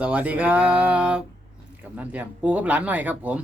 สวัสดีครับกำนันแจมปูกับหลานหน่อยครับ ผม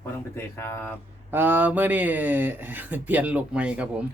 พ่อต้องไปเตะครับเอ่อเมื่อนี้เปลี่ยนลุกใหม่ครับผม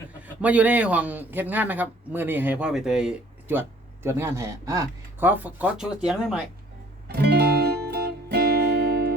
มาอยู่ในห้องเฮ็ดงานนะครับเมื่อนี้ให้พ่อไปเตยจวดจวดงานแห่อะขอขอโชว์เสียงได้หน่อย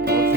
โอเค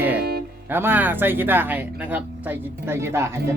แล้วมาใส่กีตาร์ให้นะครับ ใส่กีใส่กีตาร์ให้จะ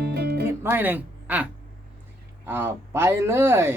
นิดหน้อยหนึ่งอะเอาไปเลย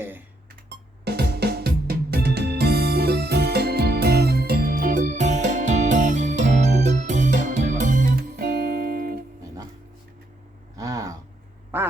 ป้า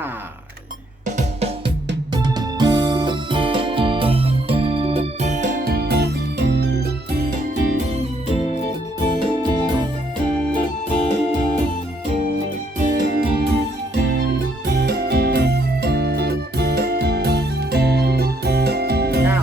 เงา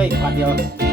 มีเ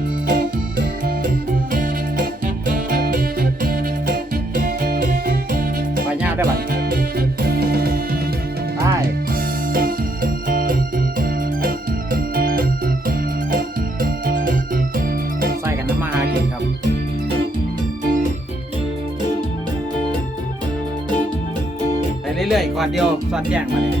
เรื่อยๆก่อนเดียวสอดแจ้งมาเลย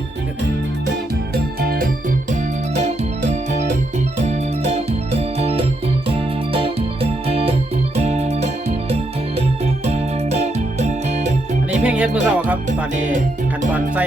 อันนี้เพลงเฮ็ดมือเก่าครับ ตอนนี้ขั้นตอนใส่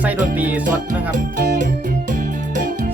ใส่ดนตรีสดนะครับ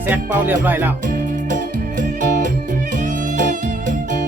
แซกเป้าเรียบร้อยแล้ว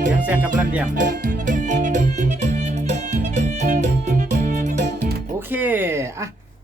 เสียงแซกกับลันเดียม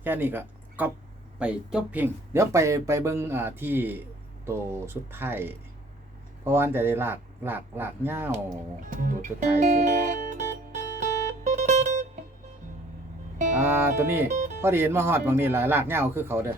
ค่นี้ก็ก็ไปจบเพียง เดี๋ยวไปไปเบิ้งอ่าที่โตวสุดท้ายเพราะว่าจะได้หลากหลากหลากเง่าตัวสุดท้ายสุดอ่าตัวนี้พอดีเห็นมาฮอดบางนี่หลายลากเง่าคือเขาเด้อ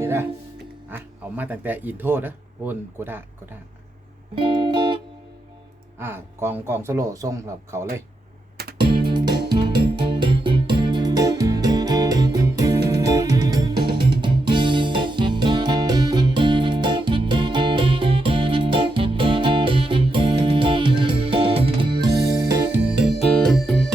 นี่นะอะเอามาตั้งแต่อินโทรนะโอนโกด้าโกด้า อ่ากองกองสโลว์ทรงแบบเขาเลย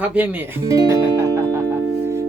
ครับเพียงนี้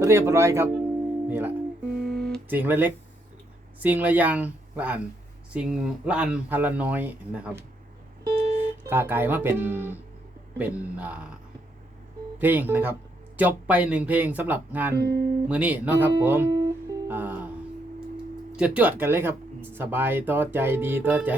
เรียบร้อยครับ นี่แหละสิ่งละเล็ก สิ่งละอยางละอัน สิ่งละอันพันละน้อยนะครับกากลายมาเป็นเป็นเพลงนะครับ จบไปหนึ่งเพลงสำหรับงานมือนี้เนาะครับผมจวดจวดกันเลยครับ สบายต่อใจดีต่อใจ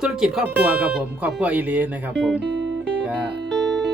ธุรกิจครอบครัวครับผมครอบครัวอีลีนะครับผม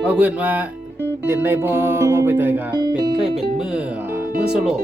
ก็เพื่อนว่า เด่นได้พอพอไปเตยก็เป็นเคยเป็นมือมือโซโล่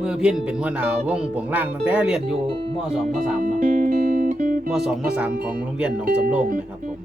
มือพินเป็นหัวหน้าวงปวงล่างตั้งแต่เรียนอยู่มสองมสามเนาะมสองมสามของโรงเรียนหนองสำโรงนะครับผม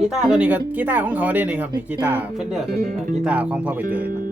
กีตาร์ตัวนี้ก็กีตาร์ของเขาได้นี่ครับนี่กีตาร์เฟนเดอร์ตัวนี้ก็กีตาร์ของพ่อไปเตยนะ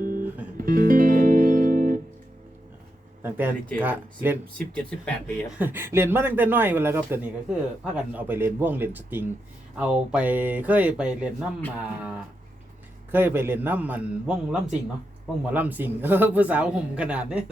ตั้งแต่ได้เจอก็เล่เล่นนสิบเจ็ดสิบแปดปีครับเล่นมาตั้งแต่น้อยเวลาครับตัวนี้ก็คือพากันเอาไปเล่นวงเล่นสตริง เอาไปเคยไปเล่นน้ำมา เคยไปเล่นน้ำมันวงล่ำสิงเนาะวงหมอล่ำสิงเออผู้สาวหุ่มขนาดนี้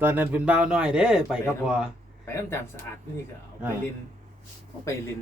ตอนนั้นเป็นบ่าวน้อยเด้ไปกับพอไปน้ำจางสะอาดนี่ก็เอาไปอ่าเล่นเอาไปเล่น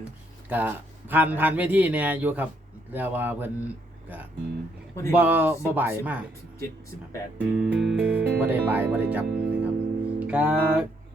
กะผ่านผ่านเวทีเนี่ยอยู่ครับเรียกว่าเพิ่นกะพอดีบ่บ่บ่ายมากสิบเจ็ดสิบแปดบ่ได้บายบ่ได้จับนะครับก็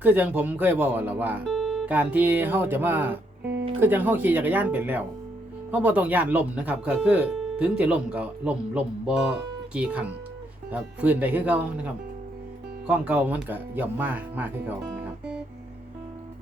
คือจังผมเคยบอกแล้วว่า การที่เฮาจะมาคือจังเฮาขี่จักรยานเป็นแล้วเฮาบ่ต้องย่านล่มนะครับ ก็คือ ถึงจะล่มก็ล่มล่มบ่กี่ครั้งครับฟื้นได้คือเก่านะครับของเก่ามันก็ย่อมมากมากคือเก่านะครับ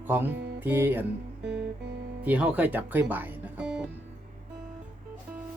ของที่อันที่เฮาเคยจับเคยบ่ายนะครับผม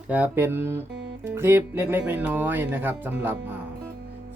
จะเป็นคลิปเล็กๆน้อยๆนะครับสำหรับอ่า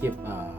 คลิปอ่า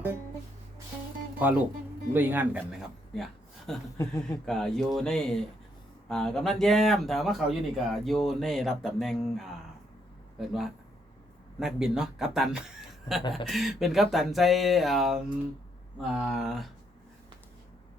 พ่อลูกลุยงานกันนะครับ เนี่ยก็อยู่ในอ่ากำนันแย้มถามว่าเขาอยู่นี่ก็อยู่ในรับตำแหน่งอ่า เรียกว่า นักบินเนาะกัปตัน เป็นกัปตันใส่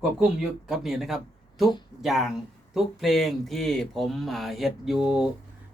ควบคุมอยู่กับนี่นะครับ ทุกอย่างทุกเพลงที่ผมเฮ็ดอยู่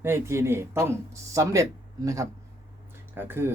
ในทีนี่ต้องสำเร็จนะครับ ก็คือ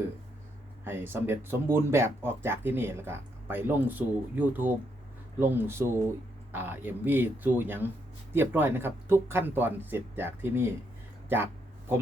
ให้สำเร็จสมบูรณ์แบบออกจากที่นี่แล้วก็ไปลงสู่ YouTube ลงสู่เอ่า MV สู่หยังเรียบร้อยนะครับ ทุกขั้นตอนเสร็จจากที่นี่ จากผม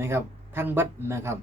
นะครับ ทั้งเบัดนะครับ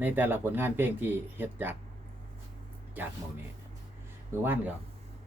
ในแต่ละผลงานเพลงที่เฮ็ดจากจากหมองนี้มือว่านก็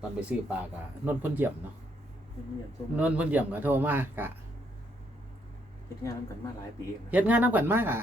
ตอนไปซื้อปลากะนนท์พ้นเยี่ยมเนาะเนี่ยโทรนมานท์พ้นเยี่ยมก็โทรมากะเฮ็ดงานกันมาหลายปีแล้วเฮ็ดงานนํกันมากอะ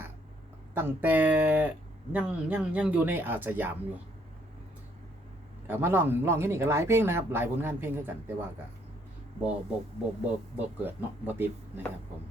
ตั้งแต่ยังยังยังอยู่ในอาสยามอยู่ก็มาลองลองอยู่นี่ก็หลายเพลงนะครับ หลายผลงานเพลงคือกัน แต่ว่าก็บ่บ่บ่บ่บ่เกิดเนาะบ่ติดนะครับผม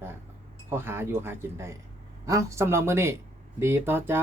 ก็ พอหาอยู่หากินได้ เอ้าสำหรับมื้อนี้ดีต่อใจ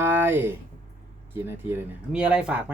กี่นาทีเลยเนี่ย มีอะไรฝากไหม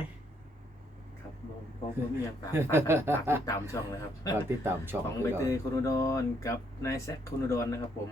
ครับบ่บ่บ่มีหยังฝากฝากฝากติดตามช่องเลยครับฝากติดตามช่องของใบเตยโคโนดอนกับนายแซคโคโนดอนนะครับ ผม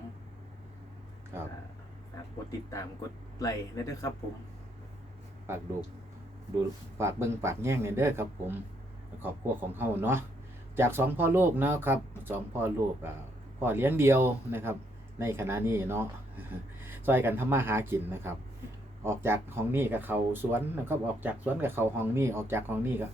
ครับอ่าฝากกดติดตามกดไลค์นะด้วยครับ ผม ฝากดูดูฝากเบิ่งฝากแย่งเนี่ยเด้อครับ ผมครอบครัวของเฮาเนาะจากสองพ่อลูกเนาะครับสองพ่อลูกอ่าพ่อเลี้ยงเดียวนะครับ ในขณะนี้เนาะซอยกันทำมาหากินนะครับ ออกจากห้องนี้กับเขาสวนนะครับ ออกจากสวนกับเขาห้องนี้ออกจากห้องนี้ก็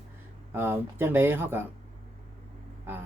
เอ่อจังใดเฮาก็อ่า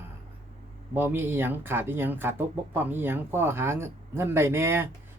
บ่มีอีหยังขาดอีหยังขาดตกบกพร่องอีหยังพ่อหาเงินได้แน่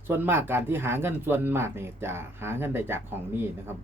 ส่วนมากการที่หาเงินส่วนมากนี่จะหาเงินได้จากของนี้นะครับ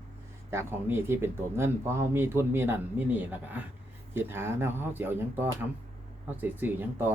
จากของนี้ที่เป็นตัวเงินเพราะเขามีทุนมีนั่นมีนี่แล้วก็อะคิดหาแนวเขาสิเอาหยังต่อครับเขาสิซื้อหยังต่อ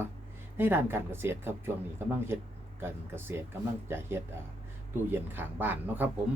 ในด้านการเกษตรครับช่วงนี้กำลังเฮ็ด การเกษตรกำลังจะเฮ็ดอ่าตู้เย็นข้างบ้านเนาะครับผม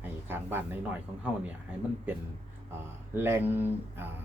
ให้ข้างบ้านน้อยๆของเฮาเนี่ยให้มันเป็นอ่าแหล่งอ่า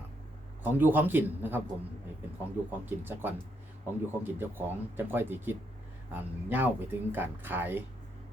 ของอยู่ของกินนะครับผมให้เป็นของอยู่ของกินซะก่อนของอยู่ของกินเจ้าของจังค่อยสิคิดอ่าเง่าวไปถึงการขาย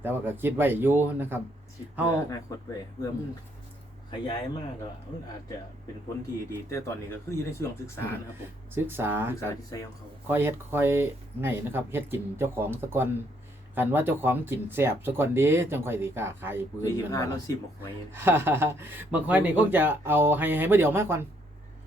แต่ว่าก็คิดไว้อยู่นะครับคิดเฮาเพื่ออนาคตไว้เพื่อมัน ขยายมากแล้วมันอาจจะเป็นผลที่ดี แต่ตอนนี้ก็คืออยู่ในช่วงศึกษานะครับผมศึกษาศึกษาก็ที่ใช้ของเขาค่อยเฮ็ดค่อยไงนะครับเฮ็ดกินเจ้าของสะก่อนคันว่าเจ้าของกินแซ่บสะก่อนเดีจังค่อยสิกล้าขายปืนสี่สิบมันห้าบ่เราล่ะสิบหมกไว้บางค่อยนี่ก็จะเอาให้ให้มื้อเดียวมากกว่า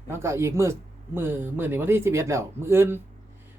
แล้วก็อีกมื้อมื้อมื้อนี้วันที่11แล้ว มื้ออื่น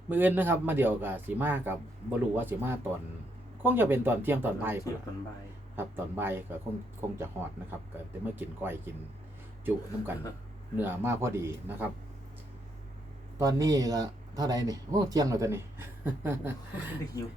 มื้ออื่นนะครับ มาเดียวก็สิมากับบ่รู้ว่าสิมาตอนคงจะเป็นตอนเที่ยงตอนบ่ายพุ่นเที่ยวล่ะตอนบ่าย ครับตอนบ่ายก็คงคงจะฮอดนะครับก็จะมากินก้อยกินจุน้ำกันเนื้อมากพอดีนะครับ ตอนนี้ก็เท่าไหร่นี่โอ้เที่ยงแล้วตอนนี้หิว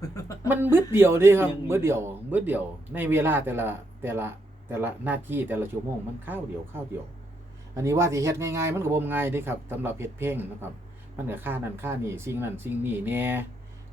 มันมืดเดียวเดิครับยังมีมืดเดียวมืดเดียว ในเวลาแต่ละแต่ละแต่ละหน้าที่แต่ละชั่วโมงมันข้าวเดียวข้าวเดียว อันนี้ว่าสิเฮ็ดง่ายๆมันก็บ่ง่ายเด้ครับสำหรับเฮ็ดเพลงนะครับ มันก็ค่านั่นค่านี่สิ่งนั้นสิ่งนี้แน่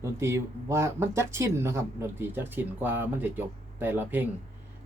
ดนตรีว่ามันจักชิ้นนะครับดนตรีจักชิ้นกว่ามันจะจบ แต่ละเพลง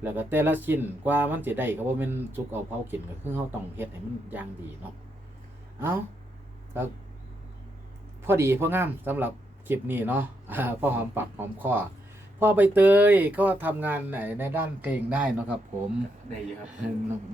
แล้วก็แต่ละชิ้นกว่ามันสิได้ก็บ่แม่นสุกเอาเผากินก็คือเฮาต้องเฮ็ดให้มันอย่างดีเนาะเอาก็พอดีพองามสำหรับคลิปนี้เนาะอ่าพอหอมปากหอมคอพ่อใบเตยก็ทำงานไหนในด้านเพลงได้เนาะครับ ผมได้อยู่ครับ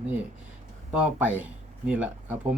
นี่ต่อไปนี่แหละครับ ผม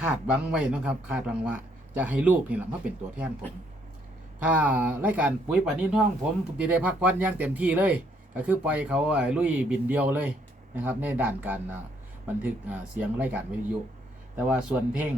คาดหวังไว้เนาะครับ คาดหวังว่า จะให้ลูกนี่แหละมาเป็นตัวแทนผม ถ้ารายการปุ๋ยป่านินท่องผมจะได้พักผ่อนอย่างเต็มที่เลย ก็คือปล่อยเขาลุยบินเดียวเลยนะครับ ในด้านการบันทึกเสียงรายการวิทยุ แต่ว่าส่วนเพลง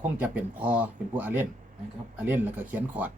คงจะเป็นพอเป็นผู้อาเล่นนะครับอาเล่นแล้วก็เขียนคอร์ด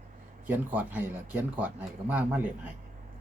เขียนคอร์ดให้แล้วเขียนคอร์ดให้ก็มามาเล่นให้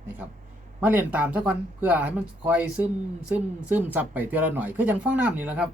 นะครับมาเรียนตามซะก่อนเพื่อให้มันคอยซึมซึมซึมซับไปเทีละหน่อยคืออย่างฟ้องน้ำนี่แหละครับ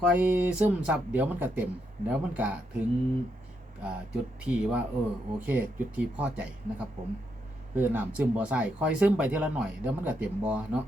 คอยซึมซับเดี๋ยวมันก็เต็มเดี๋ยวมันก็ถึงจุดที่ว่าเออโอเค จุดที่พอใจนะครับผม คือน้ำซึมบ่อใส่คอยซึมไปทีละหน่อยเดี๋ยวมันก็เต็มบ่อเนาะ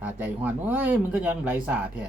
ถ้าใจหวนโอ้ยมันก็ยังไหลสาแท้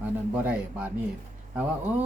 อันนั้นบ่ได้บาดนี้แต่ว่า โอ้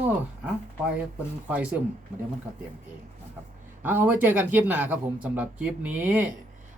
เอะคอยเป็นคอยซึมเดี๋ยวมันก็เต็มเองนะครับเอาเอาไว้เจอกันคลิปหน้าครับผมสำหรับคลิปนี้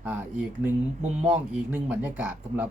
อ่าอีกหนึ่งมุมมองอีกหนึ่งบรรยากาศสำหรับ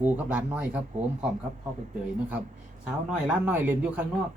กูกับร้านน้อยครับ ผมพร้อมครับพ่อไปเตยนะครับสาวน้อยร้านน้อยเล่นอยู่ข้างนอก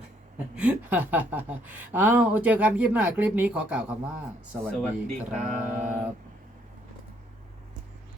เอาเจอกันคลิปหน้าคลิปนี้ขอกล่าวคำว่า สวัสดีครับ